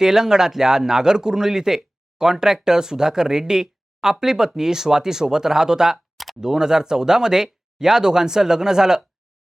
तेलंगणातल्या नागरकुर्नूल इथे कॉन्ट्रॅक्टर सुधाकर रेड्डी आपली पत्नी स्वातीसोबत राहत होता. दोन हजार चौदामध्ये या दोघांचं लग्न झालं.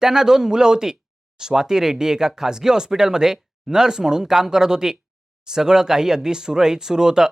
त्यांना दोन मुलं होती. स्वाती रेड्डी एका खासगी हॉस्पिटलमध्ये नर्स म्हणून काम करत होती. सगळं काही अगदी सुरळीत सुरू होतं.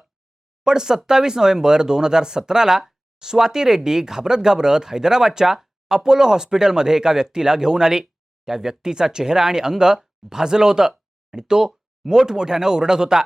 पण सत्तावीस नोव्हेंबर दोन हजार सतराला स्वाती रेड्डी घाबरत घाबरत हैदराबादच्या अपोलो हॉस्पिटलमध्ये एका व्यक्तीला घेऊन आली. त्या व्यक्तीचा चेहरा आणि अंग भाजलं होतं आणि तो मोठमोठ्यानं ओरडत होता.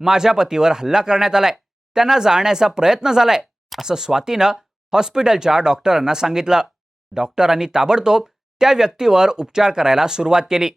माझ्या पतीवर हल्ला करण्यात आलाय. त्यांना जाळण्याचा प्रयत्न झालाय असं स्वातीनं हॉस्पिटलच्या डॉक्टरांना सांगितलं. डॉक्टरांनी ताबडतोब त्या व्यक्तीवर उपचार करायला सुरुवात केली.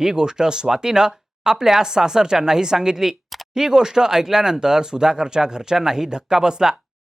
ही गोष्ट स्वातीनं आपल्या सासरच्यांनाही सांगितली. ही गोष्ट ऐकल्यानंतर सुधाकरच्या घरच्यांनाही धक्का बसला.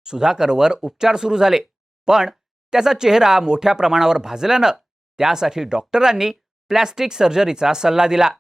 सुधाकरवर उपचार सुरू झाले. पण त्याचा चेहरा मोठ्या प्रमाणावर भाजल्यानं त्यासाठी डॉक्टरांनी प्लॅस्टिक सर्जरीचा सल्ला दिला.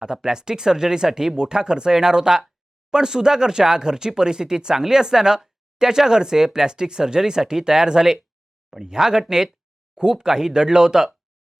आता प्लॅस्टिक सर्जरीसाठी मोठा खर्च येणार होता. पण सुधाकरच्या घरची परिस्थिती चांगली असल्यानं त्याच्या घरचे प्लॅस्टिक सर्जरीसाठी तयार झाले. पण ह्या घटनेत खूप काही दडलं होतं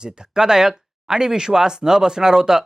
जे धक्कादायक आणि विश्वास न बसणार होतं.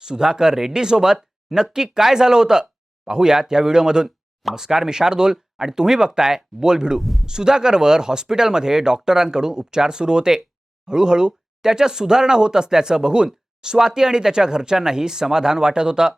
सुधाकर रेड्डीसोबत नक्की काय झालं होतं? पाहूयात या व्हिडिओमधून. नमस्कार मी शार्दूल आणि तुम्ही बघताय बोल भिडू. सुधाकरवर हॉस्पिटलमध्ये डॉक्टरांकडून उपचार सुरू होते. हळूहळू त्याच्यात सुधारणा होत असल्याचं बघून स्वाती आणि त्याच्या घरच्यांनाही समाधान वाटत होतं.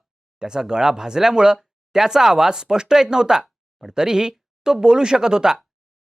त्याचा गळा भाजल्यामुळं त्याचा आवाज स्पष्ट येत नव्हता पण तरीही तो बोलू शकत होता.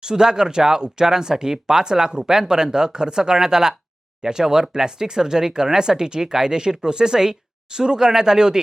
सुधाकरच्या उपचारांसाठी पाच लाख रुपयांपर्यंत खर्च करण्यात आला. त्याच्यावर प्लॅस्टिक सर्जरी करण्यासाठीची कायदेशीर प्रोसेसही सुरू करण्यात आली होती.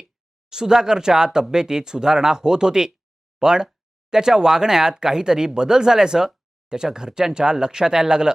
सुधाकरच्या तब्येतीत सुधारणा होत होती. पण त्याच्या वागण्यात काहीतरी बदल झाल्याचं त्याच्या घरच्यांच्या लक्षात यायला लागलं.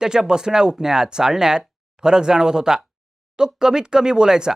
त्याच्या बसण्या उठण्यात चालण्यात फरक जाणवत होता. तो कमीत कमी बोलायचा.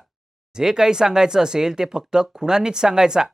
जे काही सांगायचं असेल ते फक्त खुणांनीच सांगायचा.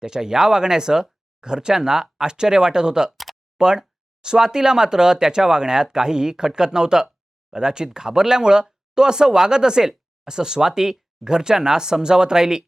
त्याच्या या वागण्याचं घरच्यांना आश्चर्य वाटत होतं. पण स्वातीला मात्र त्याच्या वागण्यात काहीही खटकत नव्हतं. कदाचित घाबरल्यामुळं तो असं वागत असेल असं स्वाती घरच्यांना समजावत राहिली.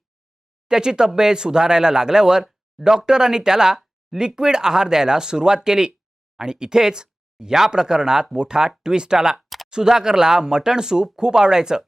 त्याची तब्येत सुधारायला लागल्यावर डॉक्टरांनी त्याला लिक्विड आहार द्यायला सुरुवात केली. आणि इथेच या प्रकरणात मोठा ट्विस्ट आला. सुधाकरला मटण सूप खूप आवडायचं.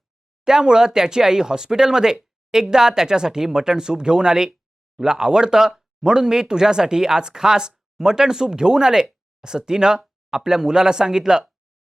त्यामुळं त्याची आई हॉस्पिटलमध्ये एकदा त्याच्यासाठी मटण सूप घेऊन आली. तुला आवडतं म्हणून मी तुझ्यासाठी आज खास मटण सूप घेऊन आले असं तिनं आपल्या मुलाला सांगितलं.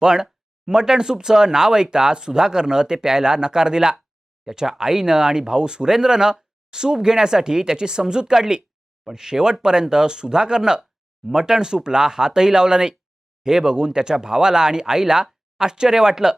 पण मटण सूपचं नाव ऐकता सुधाकरनं ते प्यायला नकार दिला. त्याच्या आईनं आणि भाऊ सुरेंद्रनं सूप घेण्यासाठी त्याची समजूत काढली. पण शेवटपर्यंत सुधाकरनं मटण सूपला हातही लावला नाही. हे बघून त्याच्या भावाला आणि आईला आश्चर्य वाटलं.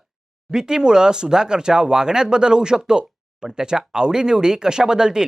भीतीमुळं सुधाकरच्या वागण्यात बदल होऊ शकतो पण त्याच्या आवडीनिवडी कशा बदलतील?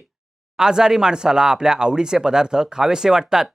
आजारी माणसाला आपल्या आवडीचे पदार्थ खावेसे वाटतात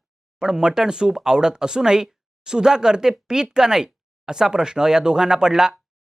पण मटण सूप आवडत असूनही सुधाकर ते पीत का नाही असा प्रश्न या दोघांना पडला.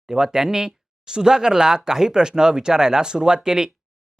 तेव्हा त्यांनी सुधाकरला काही प्रश्न विचारायला सुरुवात केली.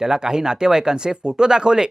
त्याला काही नातेवाईकांचे फोटो दाखवले.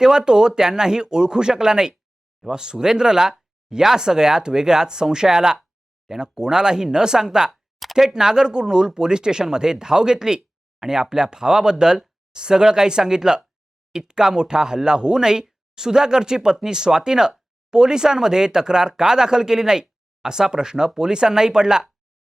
तेव्हा तो त्यांनाही ओळखू शकला नाही. तेव्हा सुरेंद्रला या सगळ्यात वेगळाच संशय आला. त्यानं कोणालाही न सांगता थेट नागर कुर्नूल पोलीस स्टेशनमध्ये धाव घेतली आणि आपल्या भावाबद्दल सगळं काही सांगितलं. इतका मोठा हल्ला होऊनही सुधाकरची पत्नी स्वातीनं पोलिसांमध्ये तक्रार का दाखल केली नाही असा प्रश्न पोलिसांनाही पडला.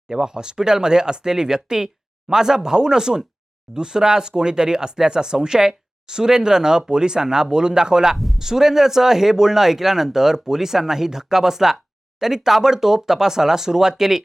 तेव्हा हॉस्पिटलमध्ये असलेली व्यक्ती माझा भाऊ नसून दुसराच कोणीतरी असल्याचा संशय सुरेंद्रनं पोलिसांना बोलून दाखवला. सुरेंद्रचं हे बोलणं ऐकल्यानंतर पोलिसांनाही धक्का बसला. त्यांनी ताबडतोब तपासाला सुरुवात केली.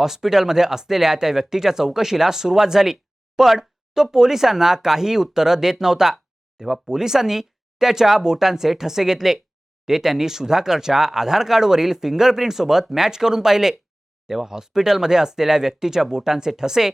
हॉस्पिटलमध्ये असलेल्या त्या व्यक्तीच्या चौकशीला सुरुवात झाली. पण तो पोलिसांना काही उत्तरं देत नव्हता. तेव्हा पोलिसांनी त्याच्या बोटांचे ठसे घेतले. ते त्यांनी सुधाकरच्या आधार कार्डवरील फिंगरप्रिंट सोबत मॅच करून पाहिले. तेव्हा हॉस्पिटलमध्ये असलेल्या व्यक्तीच्या बोटांचे ठसे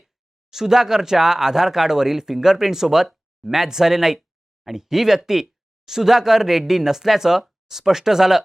सुधाकरच्या आधार कार्डवरील फिंगरप्रिंट सोबत मॅच झाले नाहीत आणि ही व्यक्ती सुधाकर रेड्डी नसल्याचं स्पष्ट झालं.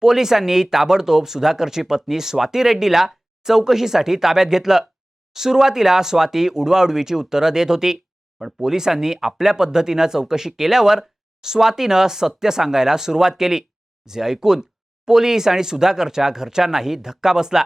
पोलिसांनी ताबडतोब सुधाकरची पत्नी स्वाती रेड्डीला चौकशीसाठी ताब्यात घेतलं. सुरुवातीला स्वाती उडवाउडवीची उत्तरं देत होती. पण पोलिसांनी आपल्या पद्धतीनं चौकशी केल्यावर स्वातीनं सत्य सांगायला सुरुवात केली. जे ऐकून पोलीस आणि सुधाकरच्या घरच्यांनाही धक्का बसला.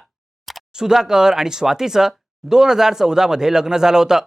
सुधाकर आणि स्वातीचं दोन हजार चौदामध्ये लग्न झालं होतं.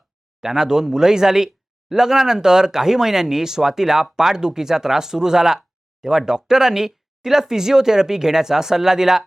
त्यांना दोन मुलंही झाली. लग्नानंतर काही महिन्यांनी स्वातीला पाठदुखीचा त्रास सुरू झाला. तेव्हा डॉक्टरांनी तिला फिजिओथेरपी घेण्याचा सल्ला दिला.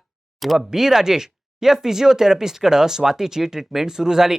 तेव्हा बी राजेश या फिजिओथेरपिस्टकडं स्वातीची ट्रीटमेंट सुरू झाली.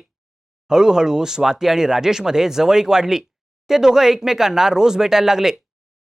हळूहळू स्वाती आणि राजेशमध्ये जवळीक वाढली. ते दोघं एकमेकांना रोज भेटायला लागले.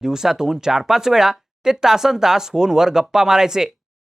दिवसातून चार पाच वेळा ते तासन तास फोनवर गप्पा मारायचे.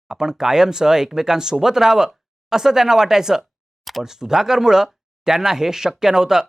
आपण कायमचं एकमेकांसोबत राहावं असं त्यांना वाटायचं. पण सुधाकरमुळं त्यांना हे शक्य नव्हतं.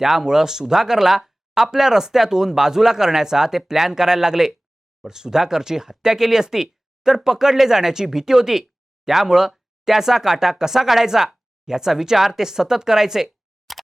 त्यामुळं सुधाकरला आपल्या रस्त्यातून बाजूला करण्याचा ते प्लॅन करायला लागले. पण सुधाकरची हत्या केली असती तर पकडले जाण्याची भीती होती. त्यामुळं त्याचा काटा कसा काढायचा याचा विचार ते सतत करायचे.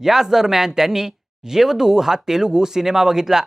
याच दरम्यान त्यांनी येवदू हा तेलुगू सिनेमा बघितला.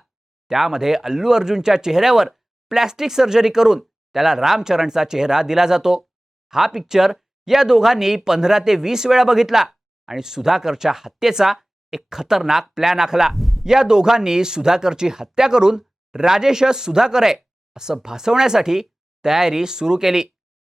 त्यामध्ये अल्लू अर्जुनच्या चेहऱ्यावर प्लॅस्टिक सर्जरी करून त्याला रामचरणचा चेहरा दिला जातो. हा पिक्चर या दोघांनी पंधरा ते वीस वेळा बघितला आणि सुधाकरच्या हत्येचा एक खतरनाक प्लॅन आखला. या दोघांनी सुधाकरची हत्या करून राजेश सुधाकर आहे असं भासवण्यासाठी तयारी सुरू केली.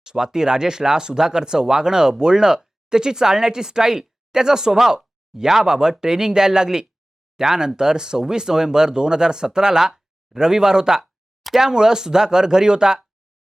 स्वाती राजेशला सुधाकरचं वागणं बोलणं त्याची चालण्याची स्टाईल त्याचा स्वभाव याबाबत ट्रेनिंग द्यायला लागली. त्यानंतर सव्वीस नोव्हेंबर दोन हजार सतराला रविवार होता. त्यामुळं सुधाकर घरी होता.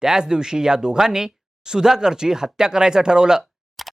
त्याच दिवशी या दोघांनी सुधाकरची हत्या करायचं ठरवलं.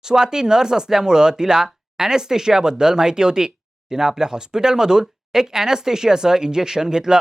स्वाती नर्स असल्यामुळं तिला अॅनेस्थेशियाबद्दल माहिती होती. तिनं आपल्या हॉस्पिटलमधून एक अॅनेस्थेशियाचं इंजेक्शन घेतलं.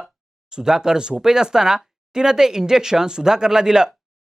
सुधाकर झोपेत असताना तिनं ते इंजेक्शन सुधाकरला दिलं.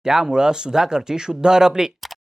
त्यामुळं सुधाकरची शुद्ध हरपली.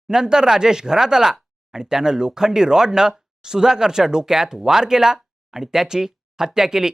नंतर राजेश घरात आला आणि त्यानं लोखंडी रॉडनं सुधाकरच्या डोक्यात वार केला आणि त्याची हत्या केली.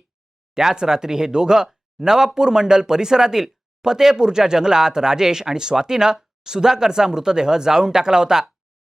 त्याच रात्री हे दोघं नवापूर मंडल परिसरातील फतेहपूरच्या जंगलात राजेश आणि स्वातीनं सुधाकरचा मृतदेह जाळून टाकला होता.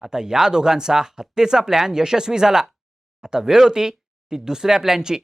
आता या दोघांचा हत्येचा प्लॅन यशस्वी झाला. आता वेळ होती ती दुसऱ्या प्लॅनची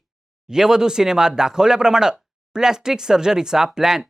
येवधू सिनेमात दाखवल्याप्रमाणे प्लॅस्टिक सर्जरीचा प्लॅन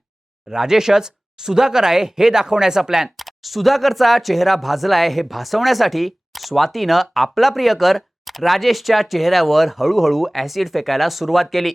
राजेशच सुधाकर आहे हे दाखवण्याचा प्लॅन सुधाकरचा चेहरा भाजलाय हे भासवण्यासाठी स्वातीनं आपला प्रियकर राजेशच्या चेहऱ्यावर हळूहळू ऍसिड फेकायला सुरुवात केली.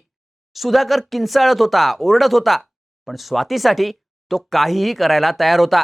सुधाकर किंचाळत होता ओरडत होता पण स्वातीसाठी तो काहीही करायला तयार होता.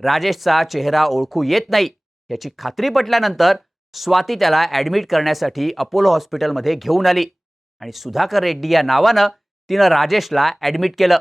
राजेशचा चेहरा ओळखू येत नाही याची खात्री पटल्यानंतर स्वाती त्याला ॲडमिट करण्यासाठी अपोलो हॉस्पिटलमध्ये घेऊन आली आणि सुधाकर रेड्डी या नावानं तिनं राजेशला ॲडमिट केलं.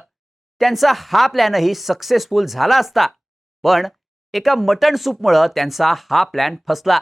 त्यांचा हा प्लॅनही सक्सेसफुल झाला असता. पण एका मटण सूपमुळं त्यांचा हा प्लॅन फसला.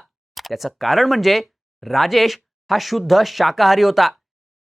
त्याचं कारण म्हणजे राजेश हा शुद्ध शाकाहारी होता.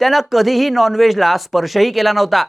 त्यानं कधीही नॉनव्हेजला स्पर्शही केला नव्हता.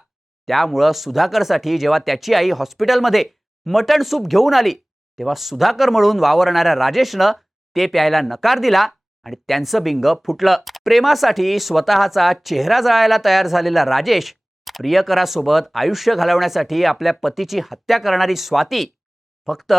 त्यामुळं सुधाकरसाठी जेव्हा त्याची आई हॉस्पिटलमध्ये मटण सूप घेऊन आली तेव्हा सुधाकर म्हणून वावरणाऱ्या राजेशनं ते प्यायला नकार दिला आणि त्यांचं बिंग फुटलं. प्रेमासाठी स्वतःचा चेहरा जाळायला तयार झालेला राजेश प्रियकरासोबत आयुष्य घालवण्यासाठी आपल्या पतीची हत्या करणारी स्वाती फक्त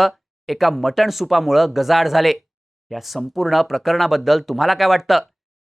एका मटण सुपामुळं गजाड झाले. या संपूर्ण प्रकरणाबद्दल तुम्हाला काय वाटतं?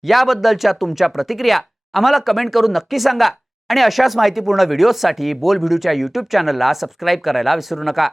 याबद्दलच्या तुमच्या प्रतिक्रिया आम्हाला कमेंट करून नक्की सांगा आणि अशाच माहितीपूर्ण व्हिडिओजसाठी बोल व्हिडिओच्या यूट्यूब चॅनलला सबस्क्राईब करायला विसरू नका.